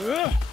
Ugh.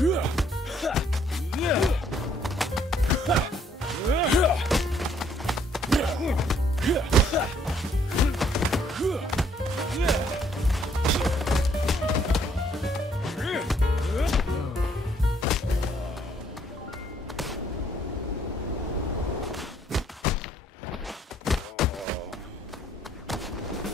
Hyah!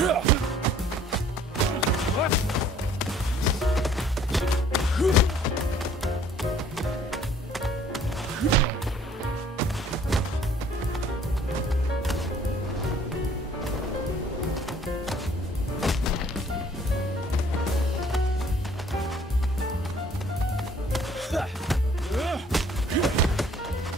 Ugh!